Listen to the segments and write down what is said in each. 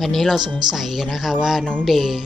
วันนี้เราสงสัยกันนะคะว่าน้องเดย์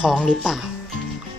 ท้องหรือเปล่า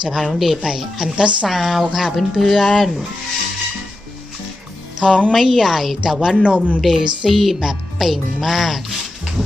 จะพาน้องเดย์ไปอันตราซาวด์ค่ะเพื่อนๆ ท้องไม่ใหญ่แต่ว่านมเดซี่แบบเป่งมาก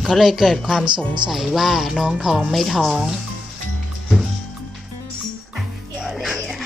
ก็เลยเกิดความสงสัยว่าน้องท้องไม่ท้องเที่ยวเลยอะ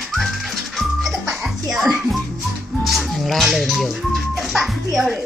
จะปะเที่ยวเลยยังล่าเริงอยู่จะปะเที่ยวเลย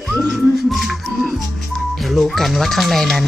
เดี๋ยวรู้กันว่าข้างในนั้น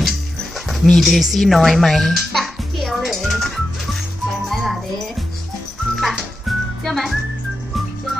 มีเดซี่น้อยไหมปะเที่ยวเลยไปไหมล่ะเด้ปะเที่ยวไหมเที่ยวไหม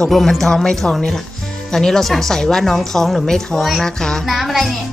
ตกลงมันท้องไม่ท้องนี่แหละตอนนี้เราสงสัยว่าน้องท้องหรือไม่ท้องนะคะ น้ำอะไรเนี่ย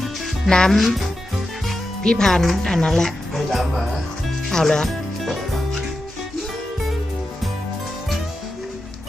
น้ำพี่พันธุ์อันนั้นแหละไม่น้ำหมาเอาเลย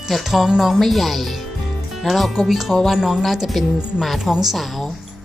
แต่ท้องน้องไม่ใหญ่ แล้วเราก็วิเคราะห์ว่าน้องน่าจะเป็นหมาท้องสาว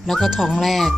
แล้วก็ท้องแรก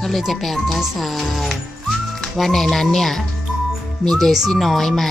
ก็เลยจะแปลนตาสาวว่าในนั้นเนี่ย มีเดซี่น้อยไหม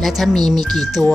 และถ้ามีมีกี่ตัว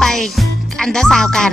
ไปอันตราซาวด์กัน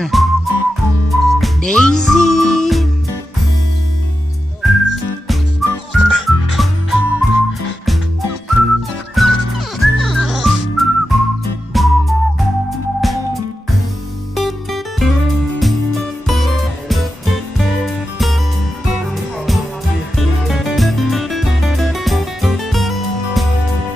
เ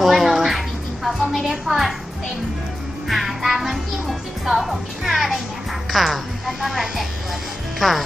ราะว่าอ๋อน้องหมาจริงๆเขาก็ไม่ได้คลอดเต็มอ่าตามวันที่ 62 65 อะไรอย่างเงี้ยค่ะค่ะก็ต้องแล้วแต่ตัวค่ะ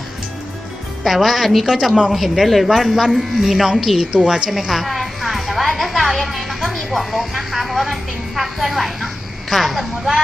แต่ว่าอันนี้ก็จะมองเห็นได้เลยว่าว่ามีน้องกี่ตัวใช่ไหมคะ ใช่ค่ะ แต่ว่าอัลตราซาวด์ยังไงมันก็มีบวกลบนะคะ เพราะว่ามันเป็นภาพเคลื่อนไหวเนาะ ค่ะ ถ้าสมมุติว่า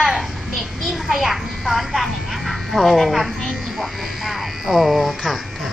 เด็กดิ้นขยับมีซ้อนกันอย่างเงี้ยค่ะ มันโอ้ก็จะทำให้มีบวกลบได้ อ๋อ ค่ะ ค่ะ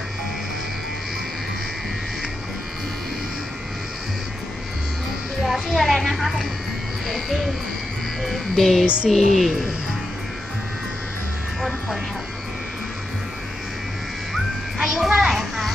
เรือชื่ออะไรนะคะคุณเดซี่เดซี่อ้นคนเนี่ยอายุเท่าไหร่คะ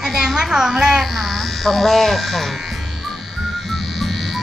แสดงว่าท้องแรกเนาะท้องแรกค่ะ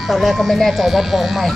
ตอนแรกก็ไม่แน่ใจว่าท้องใหม่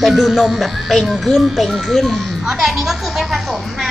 แต่ดูนมแบบเป่งขึ้นเป่งขึ้น อ๋อ แต่อันนี้ก็คือไปผสมมา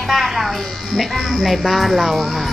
ใช่ไหมคะไม่ใช่ในบ้านเราเองในในบ้านเราค่ะ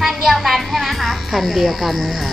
พันธุ์เดียวกันใช่ไหมคะพันธุ์เดียวกันค่ะ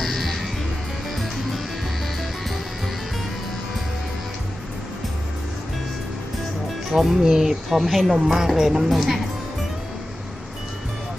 พร้อมมีพร้อมให้นมมากเลยน้ำนม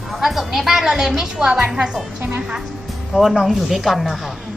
อ๋อผสมในบ้านเราเลยไม่ชัวร์วันผสมใช่ไหมคะ เพราะว่าน้องอยู่ด้วยกันนะคะตั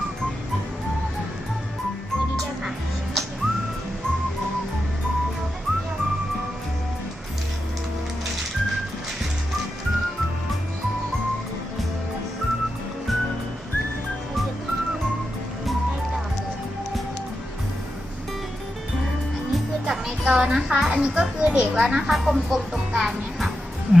จากในจอนะคะ อันนี้ก็คือเด็กแล้วนะคะ กลมๆตรงกลางเนี่ยค่ะอื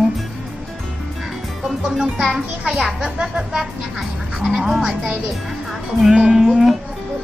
มอ่ากลมๆตรงกลางที่ขยับแวบๆๆๆเนี่ยค่ะเห็นไหมคะอันนั้นคือหัวใจเด็กนะคะกลมๆปุ๊บปุ๊บปุ๊บ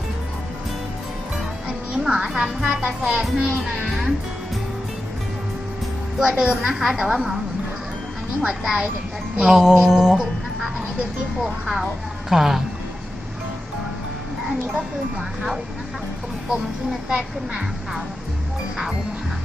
อันนี้หมอทำท่าตะแคงให้นะ ตัวเดิมนะคะ แต่ว่าหมอหมุนเฉยๆอันนี้หัวใจเห็นกันเต้นอ๋อเต้นตุ๊บๆนะคะ อันนี้คือซี่โครงเขาค่ะและอันนี้ก็คือหัวเขานะคะ กลมๆที่มันแทรกขึ้นมาขาว ขาวค่ะ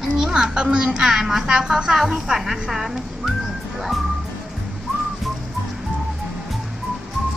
อันนี้หมอประเมินอ่านหมอซาวคร่าวๆให้ก่อนนะคะเมื่อกี้มีหนึ่งตัว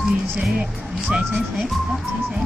มีเซ็คมีเช็คเช่ใช่คช็คช็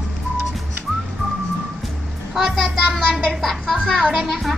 พอจะจำมันเป็นสัตว์คร่าวๆได้ไหมคะ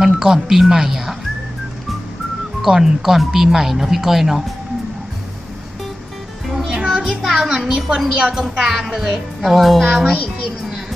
มันก่อนปีใหม่อะก่อนก่อนปีใหม่เนาะพี่ก้อยเนาะ ท่าที่ซาวเหมือนมีคนเดียวตรงกลางเลยเดี๋ยวหมอซาวให้อีกทีหนึงนะ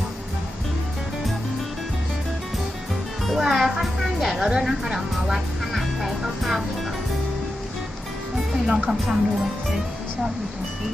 ตัวค่อนข้างใหญ่แล้วด้วยนะคะเดี๋ยวหมอวัดขนาดไซส์คร่าวๆให้ก่อนไปลองคำคำดูสิชอบอยู่ตรงซี่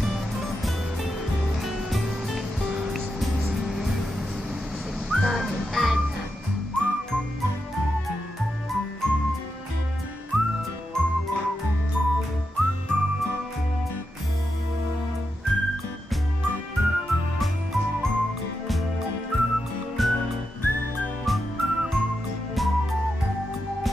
ก็ถึงได้ค่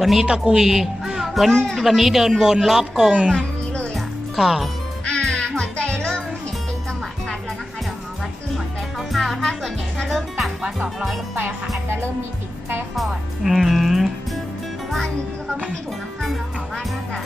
วันนี้วันนี้ตะกุย วันวันนี้เดินวนรอบกรงวันนี้เลยอะ ค่ะ อ่า หัวใจเริ่มเห็นเป็นจังหวะชัดแล้วนะคะ เดี๋ยวหมอวัดขึ้นหัวใจคร่าวๆ ถ้าส่วนใหญ่ถ้าเริ่มต่ำกว่า 200 ลงไปอะค่ะ อาจจะเริ่มมีติดใกล้คลอดอืม เพราะว่าอันนี้คือเขาไม่มีถุงน้ำข้ามแล้วหมอว่าน่าจะ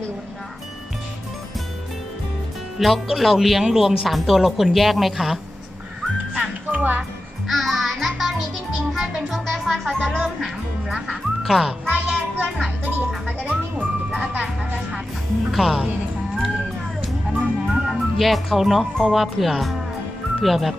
เร็วๆนี้ละแล้วเราเลี้ยงรวมสามตัวเราควรแยกไหมคะ สามตัว อ่า ณ ตอนนี้จริงๆ ถ้าเป็นช่วงใกล้คลอดเขาจะเริ่มหามุม แล้วค่ะค่ะ ถ้าแยกเพื่อนหน่อยก็ดีค่ะเขาจะได้ไม่หงุดหงิดและอาการเขาจะชัดค่ะค่ะเดี๋ยวนะคะเดี๋ยวแป๊บนึงนะแป๊บนึงแยกเขาเนาะเพราะว่าเผื่อเผื่อแบบ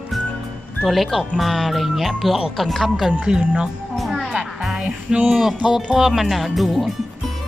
ตัวเล็กออกมาอะไรเงี้ยเผื่อออกกลางค่ำกลางคืนเนาะโอ้กัดตายโน่เพราะว่าเพราะว่ามันอะดุ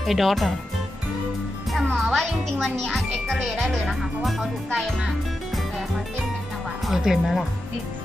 ไอ้ดอทอะว่าจริงๆ วันนี้เอ็กซเรย์ได้เลยนะคะ เพราะว่าเขาดูใกล้มากแต่เขาเต้นเป็นจังหวะเอกเลยไหมล่ะเอ็กซเรย์ไว้เท่าไหร่นะคะอ่า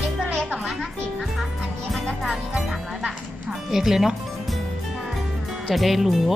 เอ็กซเรย์สองร้อยห้าสิบนะคะ อันนี้อันตราซาวน์นี่ก็สามร้อยบาทค่ะเอกเลยเนาะใช่จะได้รู้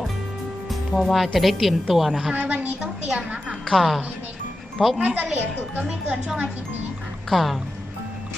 เพราะว่าจะได้เตรียมตัวนะครับใช่วันนี้ต้องเตรียมนะคะค่ะมีในเพราะถ้าจะเลทสุดก็ไม่เกินช่วงอาทิตย์นี้ค่ะ ค่ะ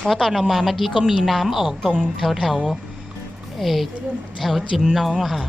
เพราะตอนออกมาเมื่อกี้ก็มีน้ำออกตรงแถวแถวๆเออแถวจิมน้องอะค่ะ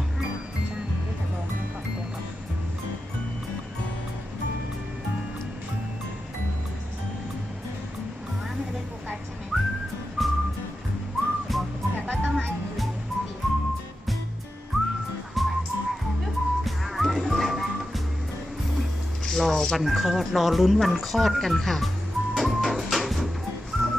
รอวันคลอด รอลุ้นวันคลอดกันค่ะ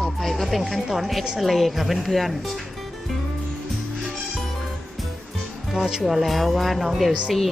ต่อไปก็เป็นขั้นตอนเอ็กซเรย์ค่ะเพื่อนๆ ก็ชัวร์แล้วว่าน้องเดลซี่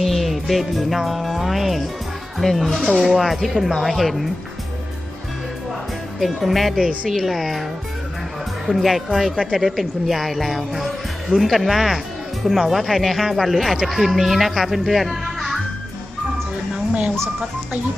มีเบบีน้อยหนึ่งตัวที่คุณหมอเห็น เป็นคุณแม่เดซี่แล้ว คุณยายก้อยก็จะได้เป็นคุณยายแล้วค่ะลุ้นกันว่า คุณหมอว่าภายใน 5 วันหรืออาจจะคืนนี้นะคะเพื่อนๆเจอน้องแมวสกอตตีฟ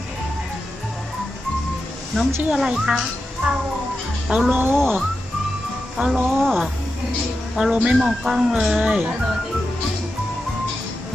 น้องชื่ออะไรคะเอาเปาโลเปาโลเปาโลไม่มองกล้องเลย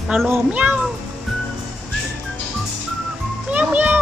เปาโลเมียวเมียวเมียว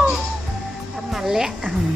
ทำมันและอืม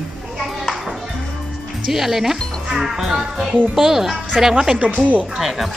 ชื่ออะไรนะคูเปอร์คูเปอร์ แสดงว่าเป็นตัวผู้ ใช่ครับ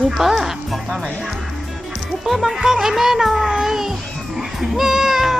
คูเปอร์มองเป้าไหนคูเปอร์มองกล้องให้แม่หน่อยเงี้ยว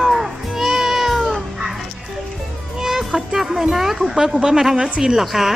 เงี้ยวเงี้ยวขอจับหน่อยนะคูเปอร์คูเปอร์มาทำวัคซีนเหรอคะ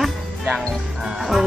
ยังอ่าโอ้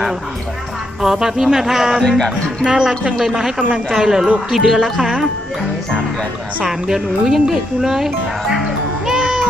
ตามพี่มาครับอ๋อพาพี่มาทมาด้วยกันำน่ารักจังเลยมาให้กำลังใจเหรอลูกกี่เดือนแล้วคะอันนี้สามเดือนครับสามเดือนโอ้ยยังเด็กอยู่เลยเงี้ยว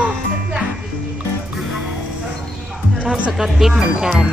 ชอบสกอตติชเหมือนกัน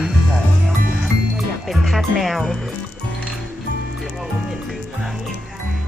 ก็อยากเป็นทาสแมว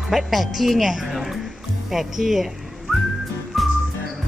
แปลกที่ไง แปลกที่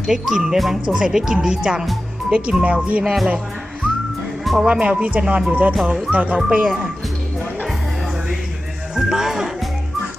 ได้กลิ่นด้วยมั้งสงสัยได้กลิ่นดีจัง ได้กลิ่นแมวพี่แน่เลย เพราะว่าแมวพี่จะนอนอยู่แถวแถวแถวแถวเป้อะคูเปอร์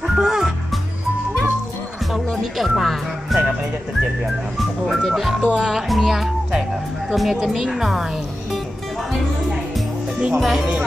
คูเปอร์เปาโลนี่แก่กว่า ใช่ครับอันนี้จะเจ็ดเดือนครับหกโอ้เดือนจะกเดือว่าตัวเมีย ใช่ครับ ตัวเมียจะนิ่งหน่อยแต่นิ่งไหมนี่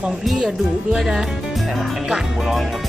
ของพี่อะดุด้วยนะ แต่อันนี้หูน้อยครับ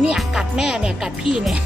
เนี่ยกัดแม่เนี่ยกัดพี่เนี่ย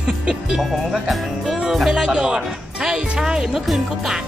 ของผมก็กัดมันเออกัดเวลาตอนหยนออกนใช่ใช่เมื่อคืนเขากัด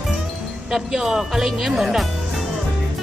แบบหยอกอะไรเงี้ยเหมือนแบบ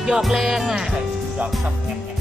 หยอกแรงอะใช่หยอกชอบแงะแงะ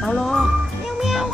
เอาโลเมียวเมียว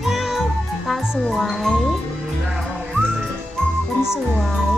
เมียวตาสวยคนสวย